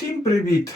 Всім привіт!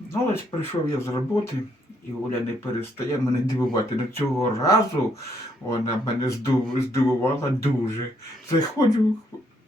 Ну, ось прийшов я з роботи, і Оля не перестає мене дивувати. На цього разу вона мене здивувала дуже. Заходжу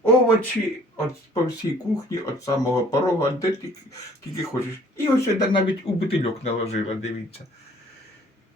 овочі от, по всій кухні, від самого порога, де тільки, тільки хочеш. І ось сюди навіть у бутильок наложила, дивіться.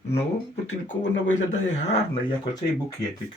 Ну, бутильку воно виглядає гарно, як оцей букетик.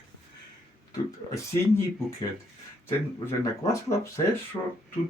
Тут осінній букет. Це вже наквасила все, що тут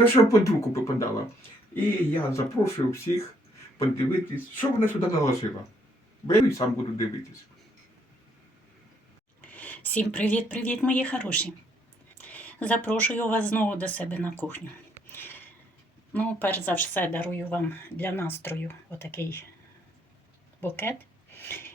це що під руку попадало. І я запрошую всіх подивитись, що вона сюди наложила. Бо я і сам буду дивитись. Всім привіт-привіт, мої хороші. Запрошую вас знову до себе на кухню. Ну, перш за все, дарую вам для настрою отакий букет.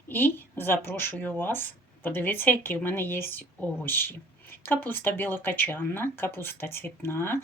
І запрошую вас подивитися, які в мене є овочі. Капуста білокачанна, капуста цвітна,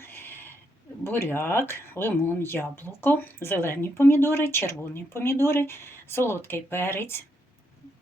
буряк, лимон, яблуко, зелені помідори, червоні помідори, солодкий перець,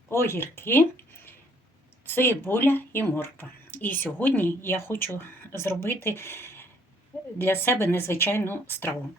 огірки цибуля і морква. І сьогодні я хочу зробити для себе незвичайну страву.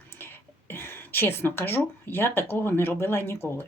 Чесно кажу, я такого не робила ніколи.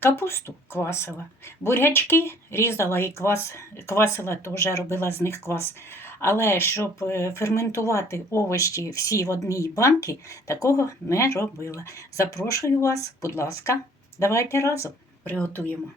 Капусту квасила, бурячки різала і квас, квасила, теж робила з них квас. Але щоб е, ферментувати овочі всі в одній банці, такого не робила. Запрошую вас, будь ласка, давайте разом приготуємо.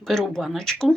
Беру баночку.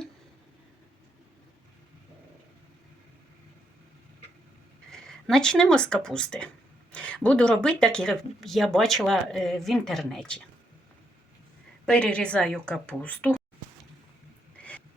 Начнемо з капусти. Буду робити так, як я бачила е, в інтернеті. Перерізаю капусту.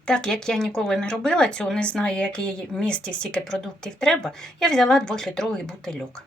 Так як я ніколи не робила цього, не знаю, який місті стільки продуктів треба, я взяла 2-літровий бутильок.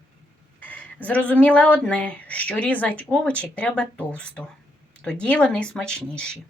Зрозуміла одне, що різати овочі треба товсто, тоді вони смачніші.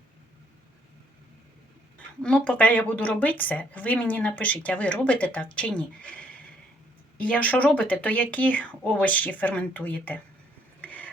Ну, поки я буду робити це, ви мені напишіть, а ви робите так чи ні. Якщо робите, то які овочі ферментуєте?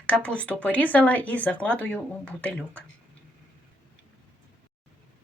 Капусту порізала і закладую у бутильок.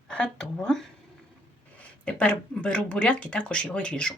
Готово. Тепер беру буряк і також його ріжу.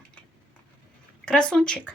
Красунчик.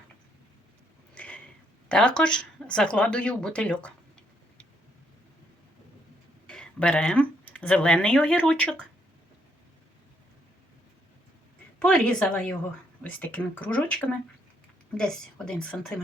Також закладую в бутильок. Беремо зелений огірочок. Порізала його ось такими кружочками, десь 1 см.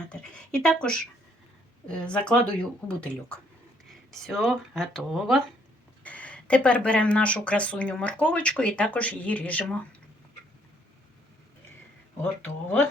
І також е, закладую у бутильок. Все, готово. Тепер беремо нашу красуню морковочку і також її ріжемо. Готово.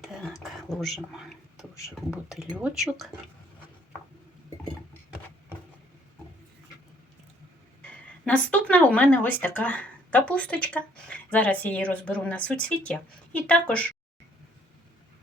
Так, ложимо теж в бутильочок. Наступна у мене ось така капусточка. Зараз я її розберу на суцвіття і також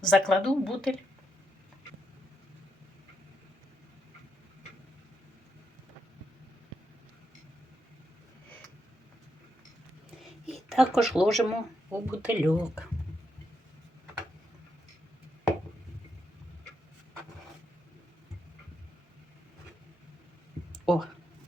закладу в бутиль. І також ложимо у бутильок. О,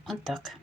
отак.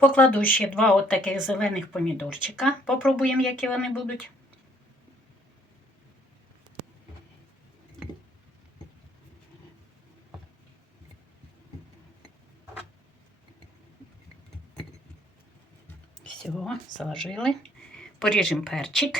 Покладу ще два от таких зелених помідорчика. Попробуємо, які вони будуть. Все, заложили. Поріжемо перчик.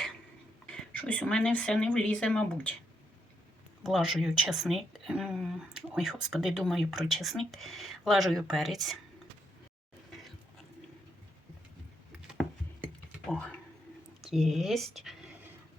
Щось у мене все не влізе, мабуть. Влажую чесник. Ой, господи, думаю про чесник. Влажую перець. О, єсть.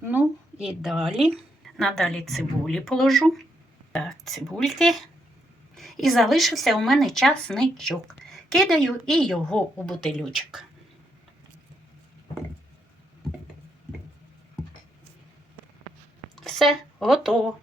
Ну і далі. Надалі цибулі положу. Так, цибульки. І залишився у мене часничок. Кидаю і його у бутилючок. Все, готово.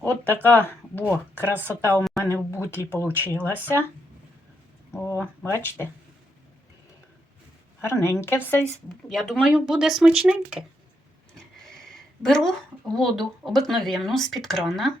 От така о, красота у мене в бутлі получилася. О, бачите? Гарненьке все. Я думаю, буде смачненьке. Беру воду обикновенну з-під крана.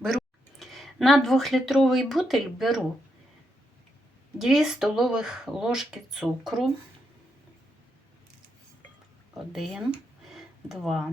Беру на двохлітровий бутиль беру 2 столових ложки цукру. Один, два.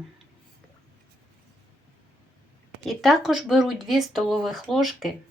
І також беру 2 столових ложки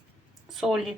солі.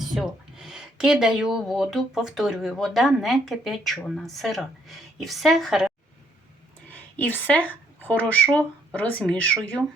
Все. Кидаю у воду, повторюю, вода не кип'ячона, сира. І все, хоро- і все хорошо розмішую.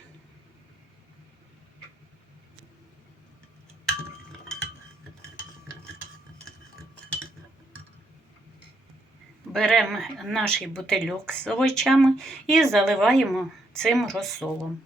Беремо наш бутильок з овочами і заливаємо цим розсолом.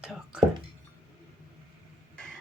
Так.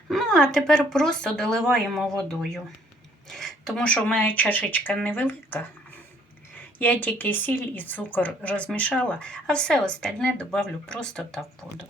Ну, а тепер просто доливаємо водою. Тому що в мене чашечка невелика. Я тільки сіль і цукор розмішала, а все остальне добавлю просто так воду.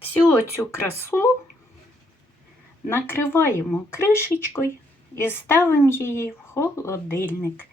Всю оцю красу накриваємо кришечкою і ставимо її в холодильник.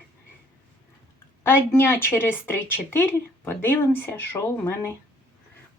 А дня через 3-4 подивимося, що у мене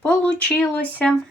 получилося.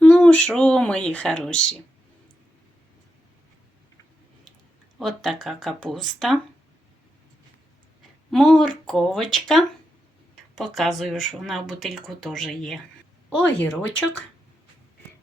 Ну що, мої хороші? От така капуста, морковочка. Показую, що вона в бутильку теж є. Огірочок.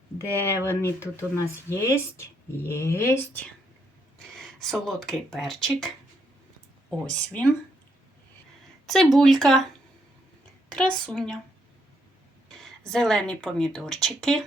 Де вони тут у нас є? Єсть. Солодкий перчик. Ось він. Цибулька. Красуня. Зелені помідорчики.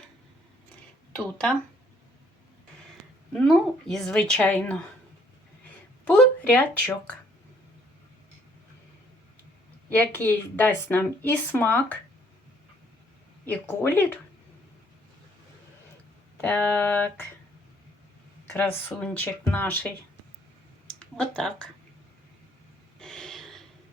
Тута. Ну, і, звичайно, бурячок, який дасть нам і смак, і колір. Так, красунчик наший. Отак.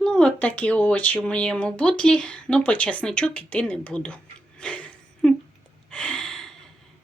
Ну, от такі овочі в моєму бутлі, ну, по чесничок іти не буду.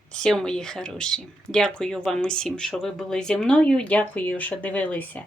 Все, мої хороші. Дякую вам усім, що ви були зі мною. Дякую, що дивилися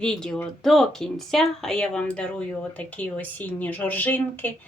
відео до кінця. А я вам дарую отакі осінні жоржинки.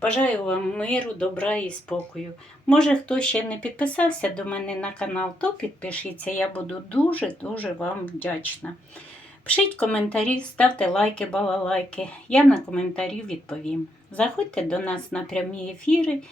Бажаю вам миру, добра і спокою. Може, хто ще не підписався до мене на канал, то підпишіться. Я буду дуже-дуже вам вдячна. Пишіть коментарі, ставте лайки, балалайки. Я на коментарі відповім. Заходьте до нас на прямі ефіри.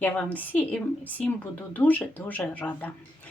Я вам всім, всім буду дуже-дуже рада.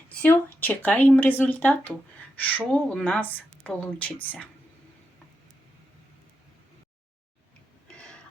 Все, чекаємо результату, що у нас вийде.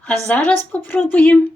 А зараз попробуємо,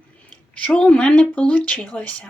що у мене вийшло.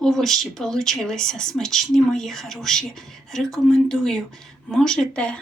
Овощі получилися смачні, мої хороші. Рекомендую, можете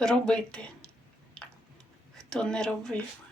робити, хто не робив.